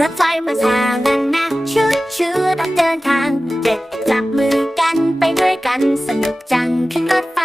รถไฟมาทางนั้นนะชื่อชื่อรับเดินทางเด็กจับมือกันไปด้วยกันสนุกจังขึ้นรถไฟ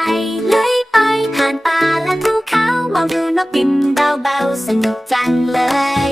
เลื่อยไปผ่านป่าและภูเขามองดูนกบินเบาๆสนุกจังเลย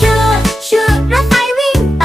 ชื่อชื่อรถไฟวิ่งไป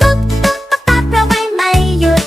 ตุ๊กตุ๊กตุ๊กตับเราไปไม่หยุด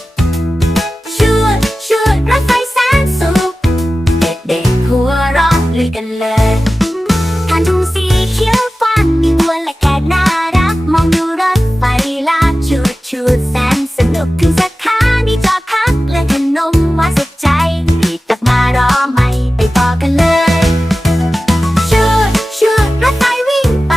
ชื่อชื่อรถไฟแสนสุขเด็กๆหัวเราะลือกันเลย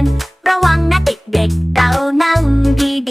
น ระวังนะเด็กๆเรานั่ง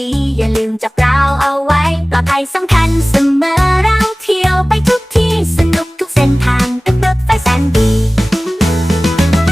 ดีๆ อย่าลืมจับราวเอาไว้ปลอดภัยสำคัญเสมอเราเที่ยวไปทุกที่สนุกทุกเส้นทางกับรถไฟแสนดี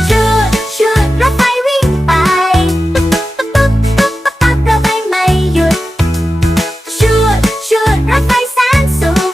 ชูดชูดรถไฟวิ่งไปตุ๊กตุ๊กตุ๊กตุ๊กตุ๊กเราไปไม่หยุดชูดชูดรถไฟแสนสุข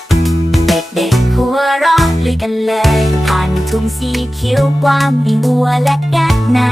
เด็กๆหัวเราะเลยกันเลย ผ่านทุ่งสีเขียวกว้างมีบัวและแกะนา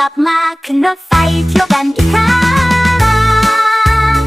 ลับมาขึ้นรถไฟเที่ยวกันอีกครั้ง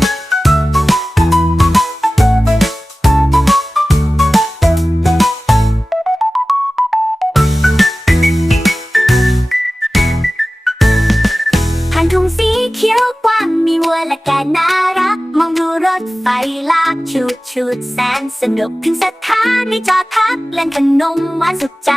ผ่านทุ่งสีเขียวกว้างมีวัวและแกะน่ารัก มองดูรถไฟลากชูดชูดแสนสนุกขึ้นสถานีจอดพักเล่นขนมหวานสุดใจ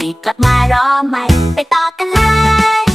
รีบกลับมารอใหม่ ไปต่อกันเลย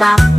stop.